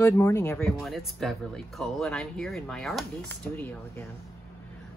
Good morning, everyone. It's Beverly Cole, and I'm here in my RV studio again.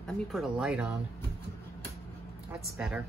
Let me put a light on. That's better.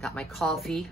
Got my coffee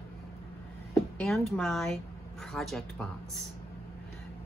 and my project box.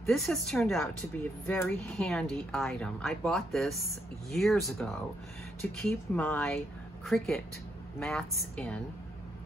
This has turned out to be a very handy item. I bought this years ago to keep my Cricut mats in,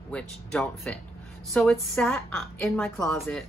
which don't fit. So it sat uh, in my closet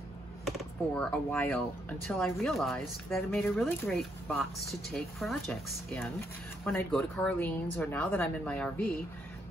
for a while until I realized that it made a really great box to take projects in when I'd go to Carlene's or now that I'm in my RV.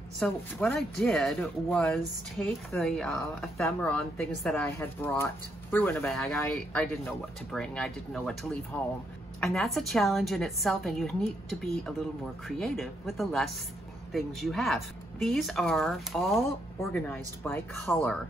So what I did was take the uh, ephemera and things that I had brought threw in a bag. I, I didn't know what to bring. I didn't know what to leave home. And that's a challenge in itself and you need to be a little more creative with the less things you have. These are all organized by color.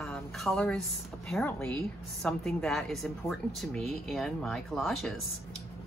Um, color is apparently something that is important to me in my collages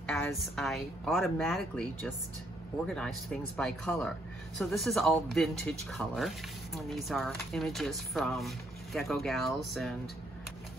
as I automatically just organized things by color. So this is all vintage color and these are images from Gecko Galz and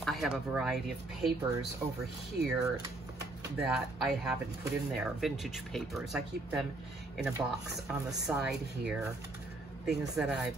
I have a variety of papers over here that I haven't put in there, vintage papers. I keep them in a box on the side here, things that I've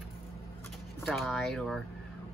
dyed or,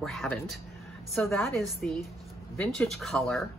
or haven't. So that is the vintage color,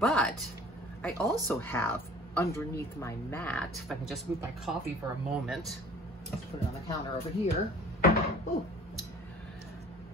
but I also have underneath my mat, if I can just move my coffee for a moment, let's put it on the counter over here. Ooh.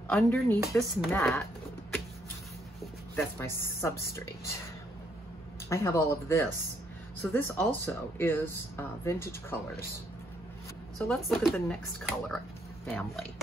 Underneath this mat, that's my substrate. I have all of this. So this also is uh, vintage colors. So let's look at the next color family.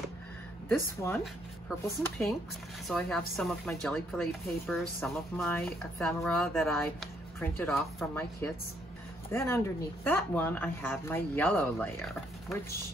This one, purples and pinks. So I have some of my jelly plate papers, some of my ephemera that I printed off from my kits. Then underneath that one, I have my yellow layer, which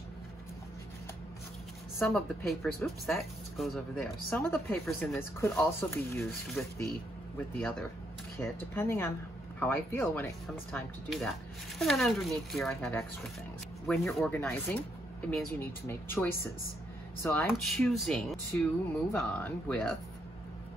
some of the papers, oops, that goes over there. Some of the papers in this could also be used with the, with the other kit, depending on how I feel when it comes time to do that. And then underneath here, I have extra things. When you're organizing, it means you need to make choices. So I'm choosing to move on with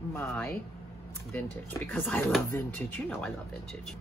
my vintage because I love vintage. You know I love vintage.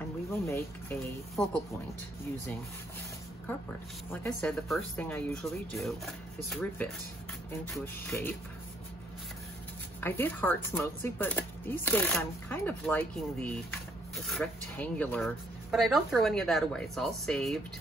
And we will make a focal point using cardboard. Like I said, the first thing I usually do is rip it into a shape. I did hearts mostly, but these days I'm kind of liking the rectangular, but I don't throw any of that away. It's all saved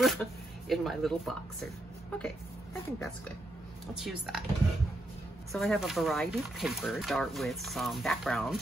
in my little boxer. Okay, I think that's good. Let's use that. So I have a variety of paper, start with some background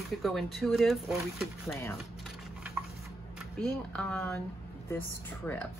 We could go intuitive or we could plan. Being on this trip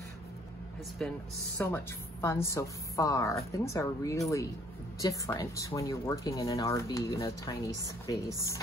has been so much fun so far. Things are really different when you're working in an RV in a tiny space.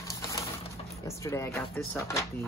Yesterday I got this up at the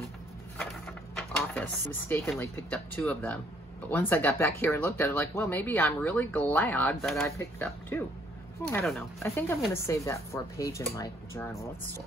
office, mistakenly picked up two of them. But once I got back here and looked at it, like, well, maybe I'm really glad that I picked up two. Hmm, I don't know. I think I'm gonna save that for a page in my journal. Let's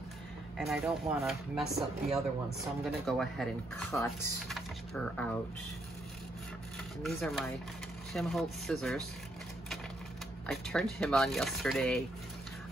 and I don't want to mess up the other one, so I'm going to go ahead and cut her out. And these are my Tim Holtz scissors. I turned him on yesterday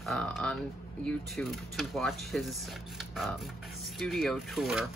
uh, on YouTube to watch his um, studio tour.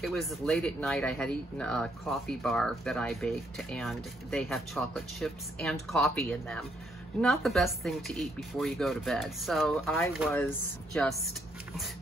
It was late at night. I had eaten a coffee bar that I baked and they have chocolate chips and coffee in them. Not the best thing to eat before you go to bed. So I was just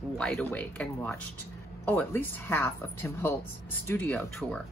wide awake and watched, oh, at least half of Tim Holtz's studio tour.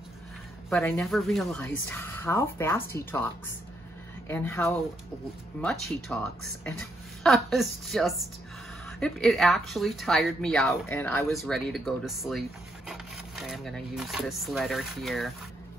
But I never realized how fast he talks and how much he talks. And I was just, it, it actually tired me out and I was ready to go to sleep. Okay, I'm gonna use this letter here.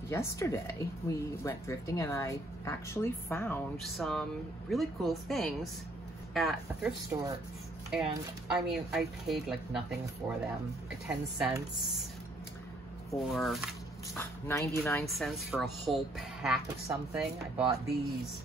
Yesterday, we went thrifting and I actually found some really cool things at a thrift store and I mean, I paid like nothing for them. 10 cents or 99 cents for a whole pack of something. I bought these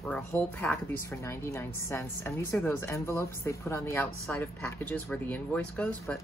for a whole pack of these for 99 cents. And these are those envelopes they put on the outside of packages where the invoice goes, but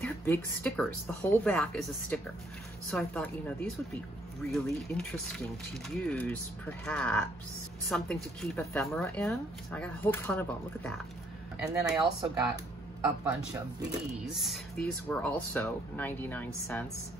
they're big stickers. The whole back is a sticker. So I thought, you know, these would be really interesting to use, perhaps. Something to keep ephemera in. So I got a whole ton of them, look at that. And then I also got a bunch of these. These were also 99 cents.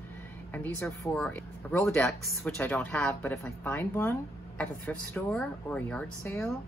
And these are for a Rolodex, which I don't have, but if I find one at a thrift store or a yard sale,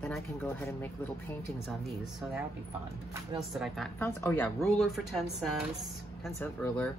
then I can go ahead and make little paintings on these. So that would be fun. What else did I find? found oh yeah, ruler for 10 cents. 10 cent ruler.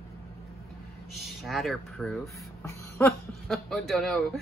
Shatterproof. I don't know.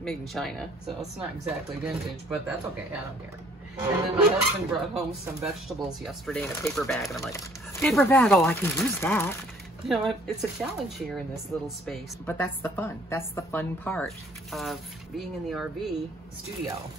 Made in China. So it's not exactly vintage, but that's okay. I don't care. And then my husband brought home some vegetables yesterday in a paper bag. And I'm like, paper bag, oh, I can use that. You know, it's a challenge here in this little space, but that's the fun. That's the fun part of being in the RV studio.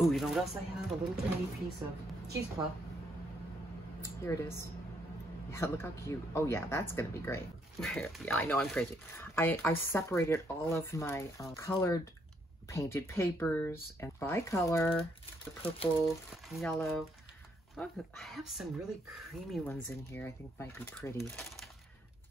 Oh, you know what else I have? A little tiny piece of cheesecloth. Here it is. Yeah, look how cute. Oh yeah, that's gonna be great. yeah, I know I'm crazy. I, I separated all of my uh, colored painted papers and by color, the purple, yellow. Oh, I have some really creamy ones in here I think might be pretty.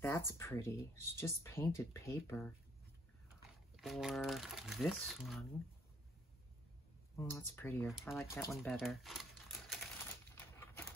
That's pretty. It's just painted paper. Or this one. Oh, that's prettier. I like that one better.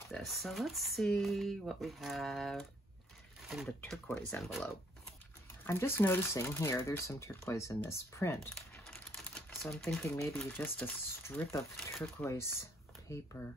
This. So let's see what we have in the turquoise envelope. I'm just noticing here, there's some turquoise in this print. So I'm thinking maybe just a strip of turquoise paper.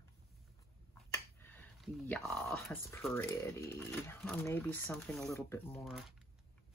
Yeah, that's pretty. Or maybe something a little bit more,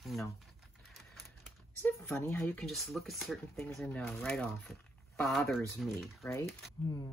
no. Isn't it funny how you can just look at certain things and know right off? It bothers me, right? Hmm.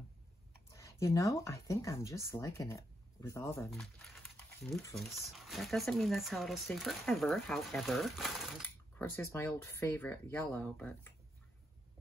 You know, I think I'm just liking it with all the neutrals. That doesn't mean that's how it'll stay forever, however. Of course, here's my old favorite yellow, but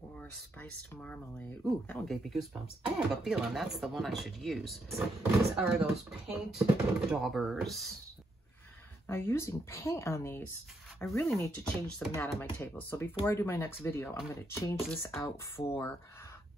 or spiced marmalade. Ooh, that one gave me goosebumps. I have a feeling that's the one I should use. These are those paint daubers. Now using paint on these, I really need to change the mat on my table. So before I do my next video, I'm gonna change this out for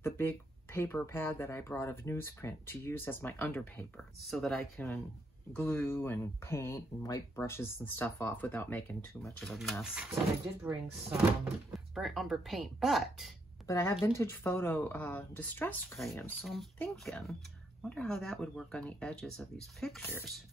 the big paper pad that I brought of newsprint to use as my underpaper so that I can glue and paint and wipe brushes and stuff off without making too much of a mess. So I did bring some burnt umber paint, but but I have vintage photo uh, distressed crayons, so I'm thinking, wonder how that would work on the edges of these pictures,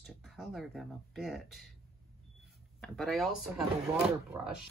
to color them a bit. But I also have a water brush,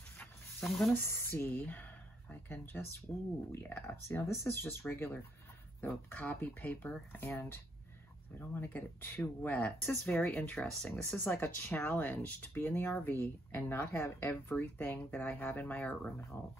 so I'm gonna see if I can just, ooh, yeah. See, now this is just regular the copy paper, and we don't want to get it too wet. This is very interesting. This is like a challenge to be in the RV and not have everything that I have in my art room at home.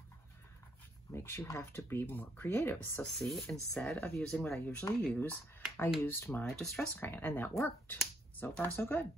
Makes you have to be more creative. So see, instead of using what I usually use, I used my distress crayon and that worked. So far, so good.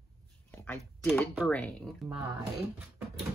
I did bring my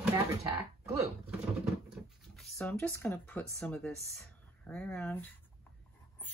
Fabri-Tac glue. So I'm just gonna put some of this right around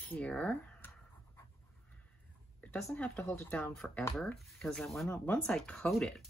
here It doesn't have to hold it down forever because when, once I coat it,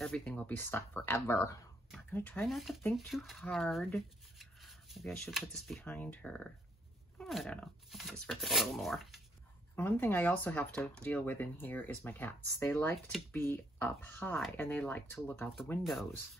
everything will be stuck forever. I'm gonna try not to think too hard. Maybe I should put this behind her. Oh, I don't know, I'll just rip it a little more. One thing I also have to deal with in here is my cats. They like to be up high and they like to look out the windows.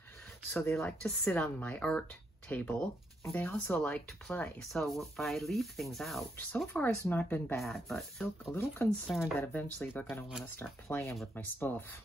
So they like to sit on my art table they also like to play. So if I leave things out, so far it's not been bad, but feel a little concerned that eventually they're gonna wanna start playing with my stuff.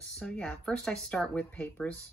So yeah, first I start with papers.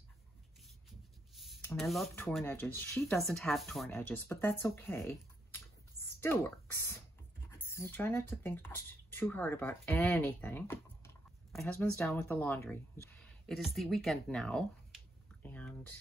And I love torn edges. She doesn't have torn edges, but that's okay. Still works. I try not to think too hard about anything. My husband's down with the laundry. It is the weekend now, and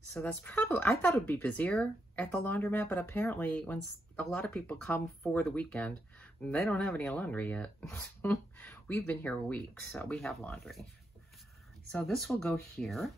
so that's probably, I thought it would be busier at the laundromat, but apparently when a lot of people come for the weekend, they don't have any laundry yet. We've been here a week, so we have laundry. So this will go here.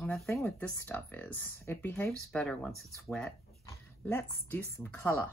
And the thing with this stuff is it behaves better once it's wet. Let's do some color.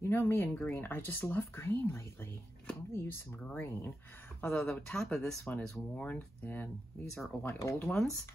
You know me and green. I just love green lately. I'm going to use some green. Although the top of this one is worn thin. These are my old ones.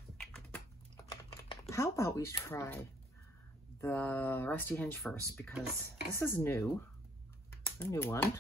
How about we try the Rusty Hinge first because this is new, a new one.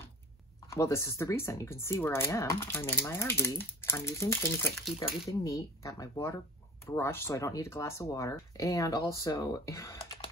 Well, this is the reason. You can see where I am. I'm in my RV I'm using things that keep everything neat. Got my water brush, so I don't need a glass of water. And also,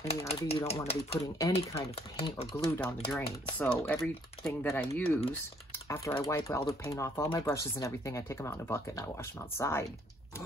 in the RV, you don't want to be putting any kind of paint or glue down the drain. So everything that I use, after I wipe all the paint off, all my brushes and everything, I take them out in a bucket and I wash them outside.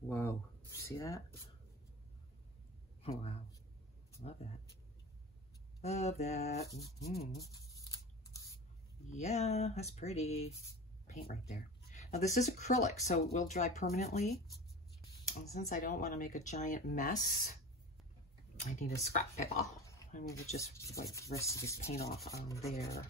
Whoa, see that? Wow, love that. Love that. Mm -hmm. Yeah, that's pretty. Paint right there. Now this is acrylic, so it will dry permanently. And since I don't want to make a giant mess, I need a scrap paper. I'm going to just wipe the rest of this paint off on there.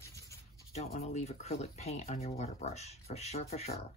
Don't want to leave acrylic paint on your water brush, for sure, for sure.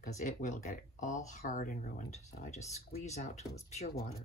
Because it will get it all hard and ruined. So I just squeeze out till it's pure water.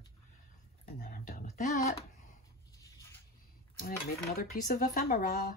And then I'm done with that. And I've made another piece of ephemera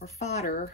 or fodder.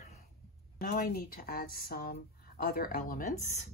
Now I need to add some other elements.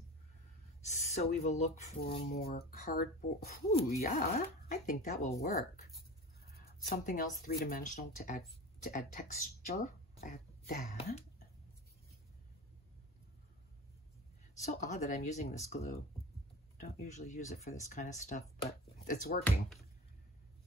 So we will look for more cardboard. Ooh, yeah, I think that will work. Something else three-dimensional to add to add texture. Add that. So odd that I'm using this glue. Don't usually use it for this kind of stuff, but it's working.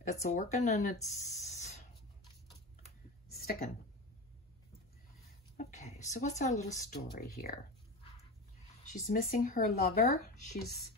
It's working and it's sticking. Okay, so what's our little story here? She's missing her lover. She's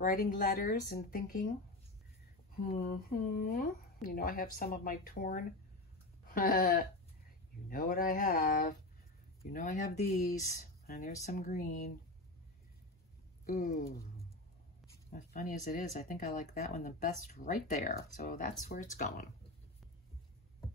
writing letters and thinking. Mm hmm You know I have some of my torn. you know what I have. You know I have these. And there's some green. Ooh. As funny as it is, I think I like that one the best right there. So that's where it's going.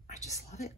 I just love it.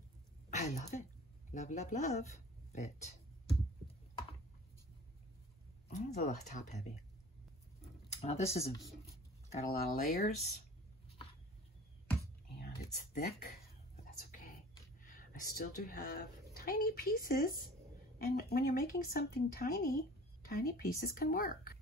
I love it. Love, love, love it. It's a little top heavy. Well, this is got a lot of layers and it's thick, but that's okay. I still do have tiny pieces. And when you're making something tiny, tiny pieces can work.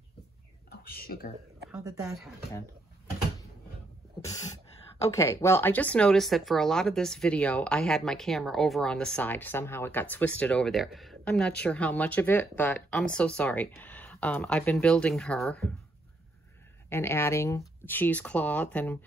Oh, sugar. How did that happen? Okay, well, I just noticed that for a lot of this video, I had my camera over on the side. Somehow it got twisted over there. I'm not sure how much of it, but I'm so sorry. Um, I've been building her and adding cheesecloth and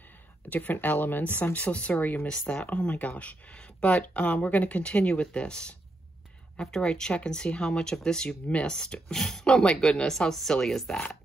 different elements. I'm so sorry you missed that. Oh my gosh. But um, we're going to continue with this. After I check and see how much of this you've missed. oh my goodness, how silly is that?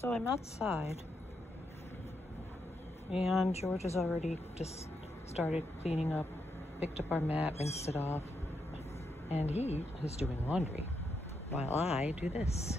So I'm outside. And George has already just started cleaning up, picked up our mat, rinsed it off. And he is doing laundry while I do this.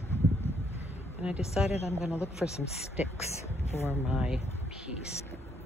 And I decided I'm going to look for some sticks for my piece.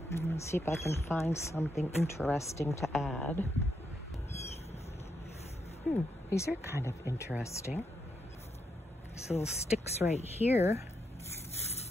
And see if I can find something interesting to add. Hmm, these are kind of interesting. These little sticks right here,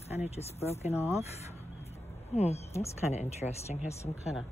kind of just broken off. Hmm, that's kind of interesting. Has some kind of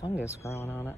fungus growing on it.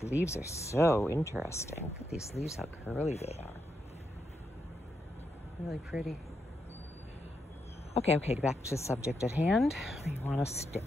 These leaves are so interesting. Look at these leaves, how curly they are. Really pretty. Okay, okay, back to the subject at hand. We want a stick.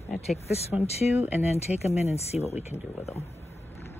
I'm gonna take this one too and then take them in and see what we can do with them.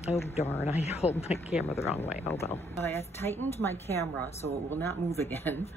Oh darn, I hold my camera the wrong way. Oh well. I have tightened my camera so it will not move again.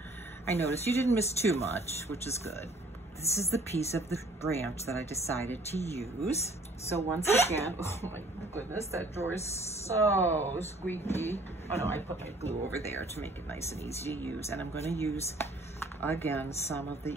I noticed you didn't miss too much, which is good. This is the piece of the branch that I decided to use. So once again, oh my goodness, that drawer is so squeaky. Oh no, I put my glue over there to make it nice and easy to use. And I'm gonna use, again, some of the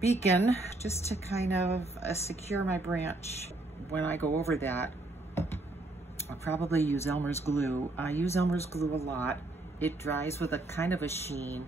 beacon just to kind of uh, secure my branch. When I go over that, I'll probably use Elmer's glue. I use Elmer's glue a lot. It dries with a kind of a sheen,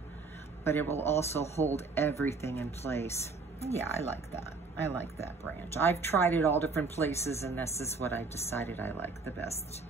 but it will also hold everything in place. Yeah, I like that. I like that branch. I've tried it all different places and this is what I decided I like the best.